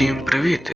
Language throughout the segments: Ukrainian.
Всім привіт!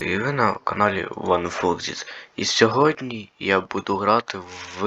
І ви на каналі OneFoxes. І сьогодні я буду грати в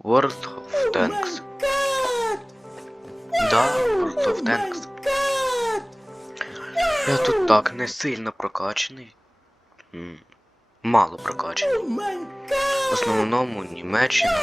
World of Tanks. Да, World of Tanks. Я тут так не сильно прокачаний. Мало прокачаний. В основному Німеччина.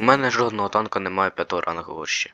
У мене жодного танка немає п'ятого рангового ще.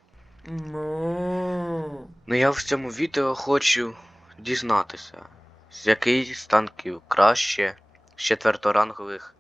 Ну я в цьому відео хочу дізнатися, з який з танків краще з четверторангових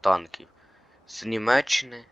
танків. З Німеччини,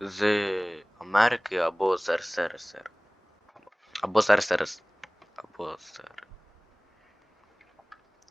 з Америки або з РСРСР. Або з РСРС. Або з РСР.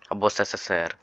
Або з СССР.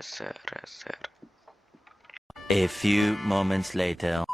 СРСР. A few moments later.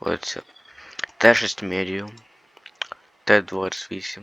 Оце. Т6 Medium, Т28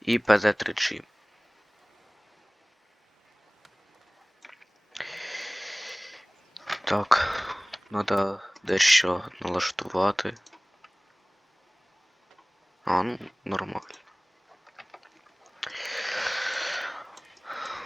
і ПЗ-3G. Так, треба дещо налаштувати. А, ну, нормально.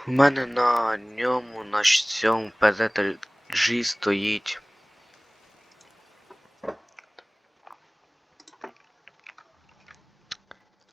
У мене на ньому на цьому ПЗ-3G стоїть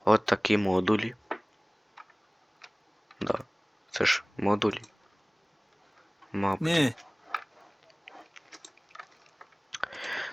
От такі модулі. Да. Це ж модулі. Мабуть. Не,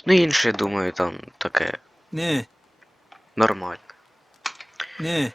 Ну інше, думаю, там таке не, нормально. не.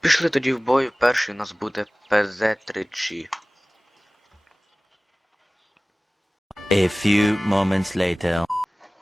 Пішли тоді в бой. Перший у нас буде ПЗ-3G. A few moments later.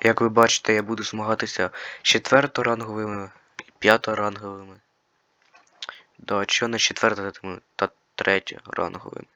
Як ви бачите, я буду змагатися з четверторанговими і п'яторанговими. Да, що не четвертими та третьоранговими.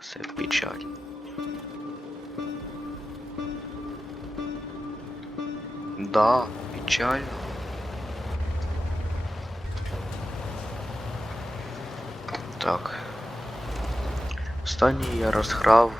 Все печаль. Да, печально. Так. Останній я розграв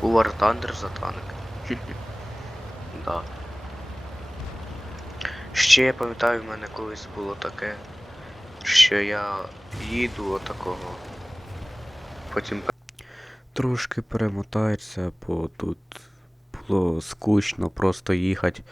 у War Thunder за танк. Да. Ще я пам'ятаю, в мене колись було таке, що я їду отакого. Потім трошки перемотається, бо тут було скучно просто їхати,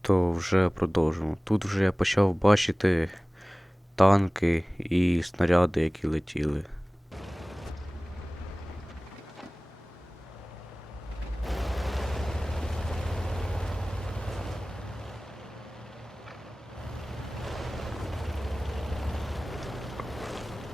то вже продовжимо. Тут вже я почав бачити танки і снаряди, які летіли.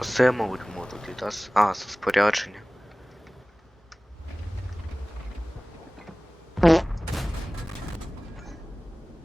Це, мабуть, модулі, да? А, це спорядження.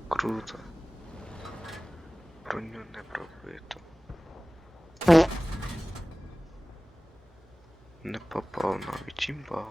Круто. Броню не пробито. Не попав навіть імба.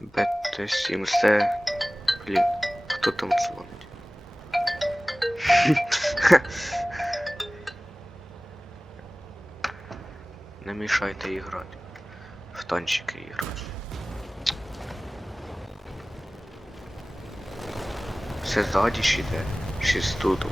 БТ-7 все. Блін, хто там дзвонить? Не мішайте іграти. В танчики іграти. Все ззаді ще йде, ще з туду.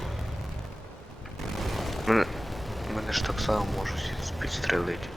Мене, мене ж так само можуть підстрелити.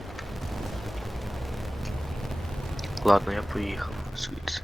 Ладно, я поїхав звідси.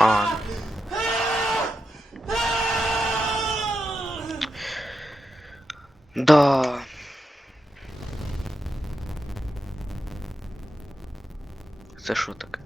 А. Да. Це що таке?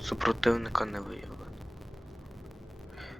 Супротивника не виявлено.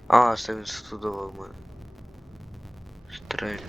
А, це він студував мене. Стрельно.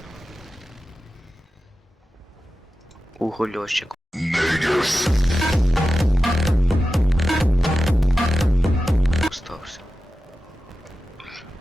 Угольощик. Остався.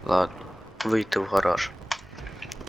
Ладно, вийти в гараж.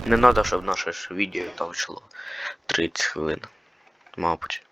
Не треба, щоб наше ж відео там йшло 30 хвилин. Мабуть.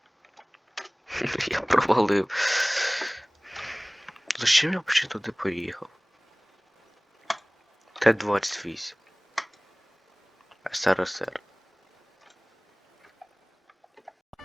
Я провалив. Зачем я взагалі туди поїхав? Т-28. СРСР.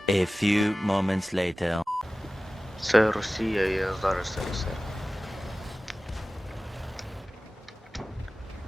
A few moments later. Це Росія і зараз СРСР.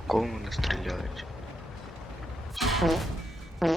Кого вони стріляють?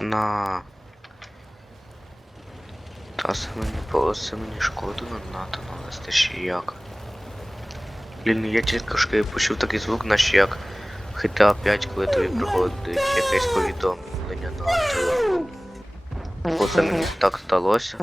На. Та це мені це мені шкоду на НАТО навести ще як. Блін, я тільки що почув такий звук, наче як GTA 5, коли тобі приходить якесь повідомлення на телефон. Бо це мені так сталося.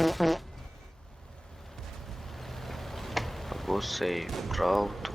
Або цей правду.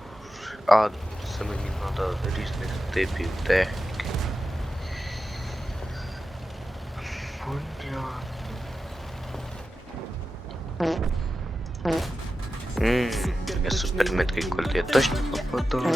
А, це мені треба різних типів техніки. Ммм, я супер меткий кольт, я точно. Мимо.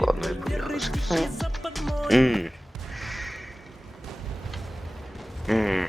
Ладно, я помягся. Ммм. Ммм.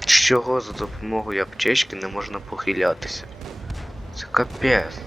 З Чого за допомогою аптечки не можна похилятися? Це капець.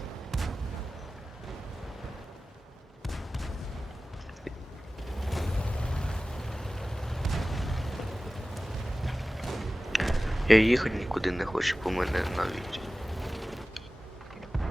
Я їхати нікуди не хочу, бо мене навіть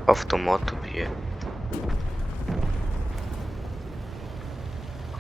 автомат б'є.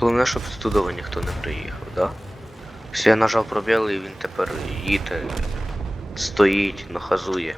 Головне, щоб студово ніхто не приїхав, да? Все, я нажав пробіл і він тепер їде, стоїть, нахазує.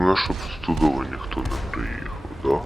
Ну, щоб студово ніхто не приїхав, да?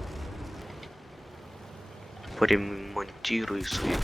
Поремонтирую свої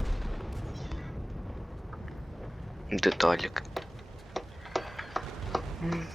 деталік.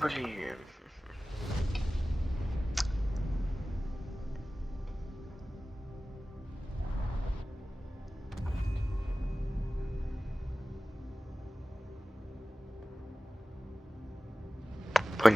Блін.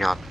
Понятно.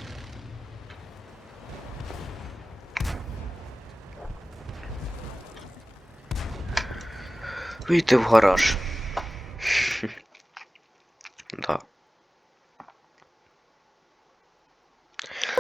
Вийти в гараж. да.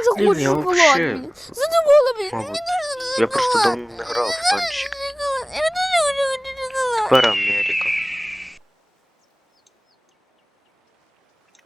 Захочу я шоколад, вообще- блін. Задумала, блін. Мабуть. Мені дуже Я просто шоколад. давно не грав в танчик. Шоколад. Я дуже хочу шоколад. Тепер Америка.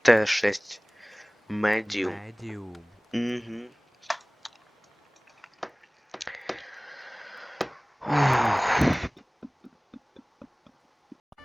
Т6. Медіум. Medium. Угу.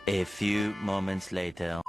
A few moments later.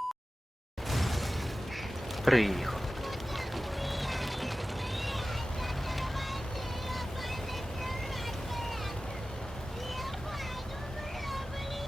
Приїхав.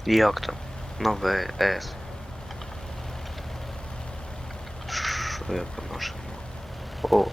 Як там? Нове С. Я понажимав? О.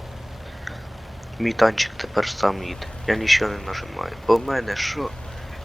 Мій танчик тепер сам їде. Я нічого не нажимаю. Бо в мене що?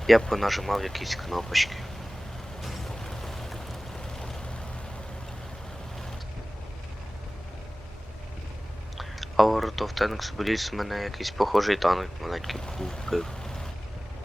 Я понажимав якісь кнопочки. А World of Tanks Blitz в мене якийсь похожий танк маленький купив.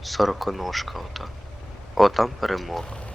Сороконожка ота. О, там перемога.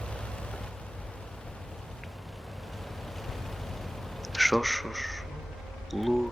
Шо, шо, шо? Лу.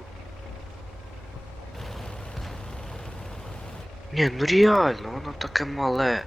Ні, ну реально, воно таке мале.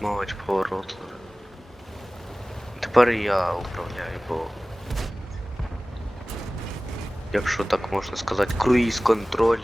Мабуть, поворотливе. Тепер я управляю, бо якщо так можна сказати, круїз контроль.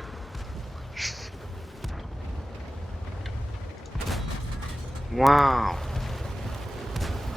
Вау!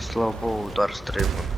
Слава Богу, удар стриман.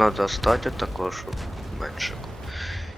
Надо стати також менше.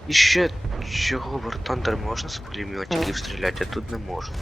І ще чого вертандер можна з пулеметиків стріляти, а тут не можна.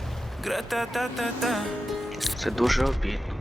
Це дуже обідно.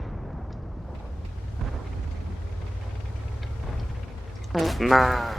На.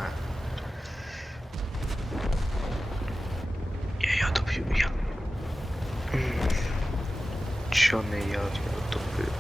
Я я доб'ю, я. Чо не я його добив?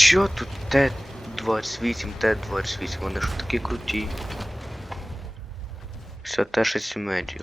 Що тут Т-28, Т-28, вони ж такі круті. Все теж із медіо.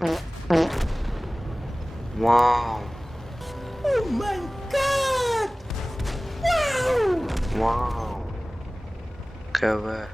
Вау. Вау. КВ.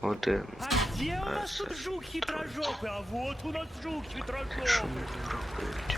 Один. А где у нас Э, тут жук хитрожопый? А вот у нас жук Що хитрожопый. мені робити?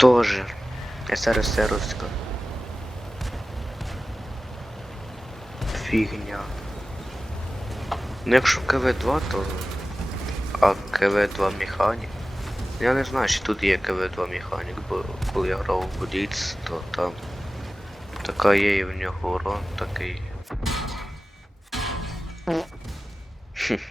Тоже. СРСРовська. Фігня. Ну якщо КВ-2, то... А КВ-2 механік. Я не знаю, чи тут є КВ-2 механік, бо коли я грав в Blitz, то там така є і в нього урон такий.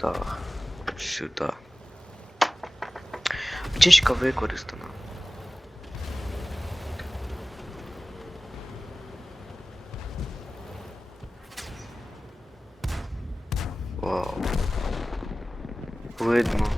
Да. Сюда. Птичка використана. Вау. Видно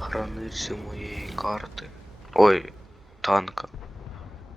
границю моєї карти. Ой, танка.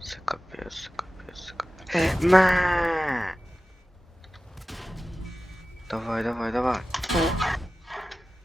Це капець, це капець, це капець. На! Давай, давай, давай.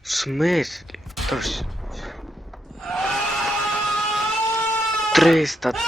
В смысле? Та все. 330,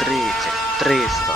300.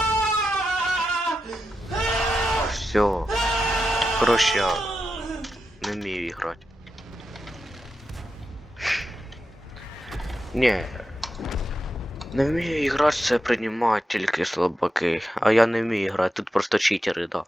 Все. Короче, я не вмію грати. Не. Не вмію грати, це приймають тільки слабаки. А я не вмію грати, тут просто читери, да.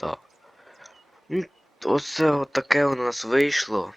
Да. Оце отаке у нас вийшло.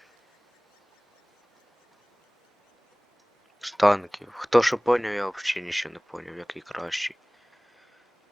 З танків. Хто що поняв, я взагалі нічого не поняв, який кращий.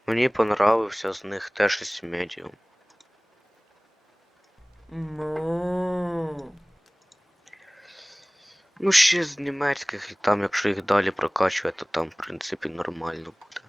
Мені понравився з них теж із медіум. Ну, ще з німецьких, і там, якщо їх далі прокачувати, то там, в принципі, нормально буде.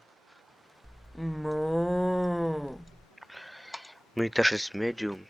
Ну і теж із медіум.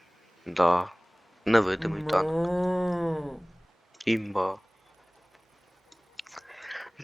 Да. Невидимий танк. Імба.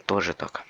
Тоже так.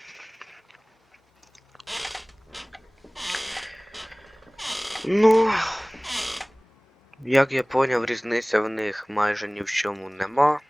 Ну. Як я поняв, різниця в них майже ні в чому нема.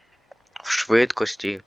В швидкості,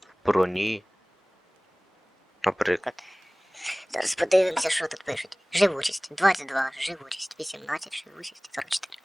в броні. Наприклад. Зараз подивимося, що тут пишуть. Живучість 22, живучість 18, живучість 44.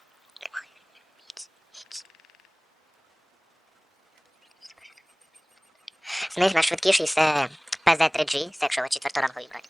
З них найшвидкіший це PZ3G, це якщо ви четверторангові брати.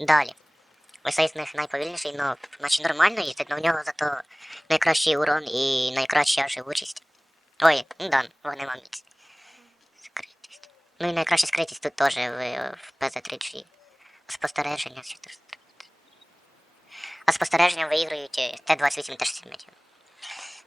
Далі. Ось цей з них найповільніший, но наче нормально їздить, але в нього зато найкращий урон і найкраща живучість. Ой, ну да, вогнева міць. Скритість. Ну і найкраща скритість тут теж в, в PZ3G. Спостереження все тут. А спостереження виіграють е, Т-28 та 6 метрів.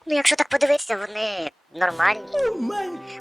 Ну, якщо так подивитися, вони нормальні.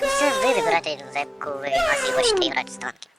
Це ви вибираєте, яку ви націю хочете грати з танків.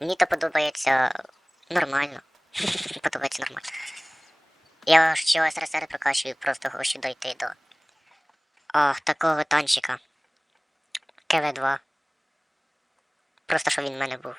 Мені то подобається нормально. подобається нормально. Я що СРСР прокачую, просто хочу дойти до. О, такого танчика. КВ-2. Просто що він в мене був.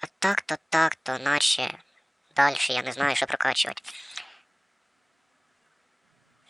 А так-то, так-то, наче далі я не знаю, що прокачувати.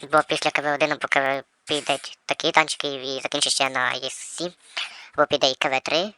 Бо після КВ1 або КВ підуть такі танчики і закінчить ще на ЄС-7, або піде і КВ3.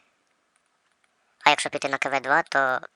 А якщо піти на КВ2, то.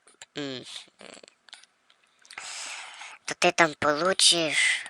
То ти там получиш.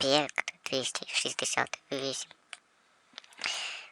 Об'єкт 268.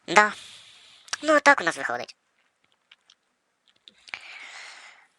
Да. Ну, так у нас виходить.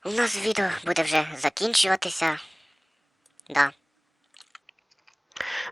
У нас відео буде вже закінчуватися. Да.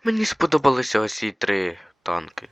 Мені сподобалися ось ці три танки.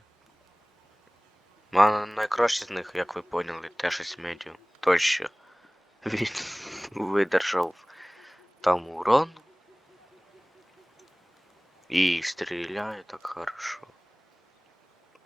А найкраще з них, як ви поняли, теж із медіум. Той, що він видержав там урон. І стріляє так хорошо.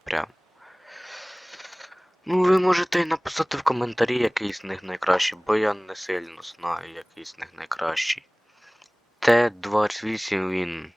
Прям. Ну, ви можете і написати в коментарі, який з них найкращий, бо я не сильно знаю, який з них найкращий. Т-28 він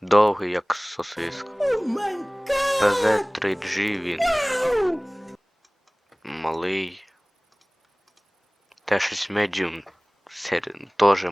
довгий, як сосиска. ПЗ-3G він малий. Т6 Medium теж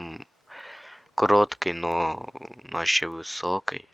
короткий, но наче високий.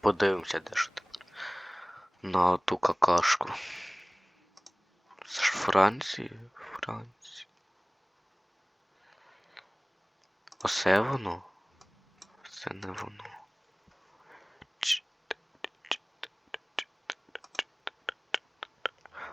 Подивимося, де ж там. На ту какашку. Це ж Франції? Франції. Оце воно? Це не воно.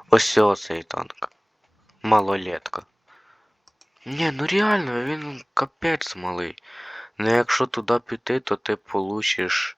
Ось оцей танк. Малолетка. Ні, ну реально, він капець малий. Ну якщо туди піти, то ти получиш.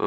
Е...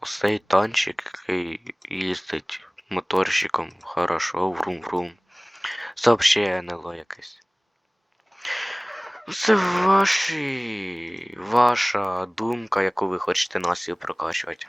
Ось цей танчик, який їздить моторщиком хорошо, врум-врум. Сообще НЛО якесь. Це ваші... ваша думка, яку ви хочете насію прокачувати.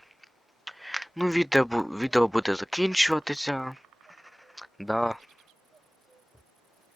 Ну, відео, відео буде закінчуватися. Да.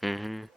Угу.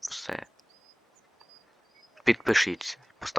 Все. Підпишіться.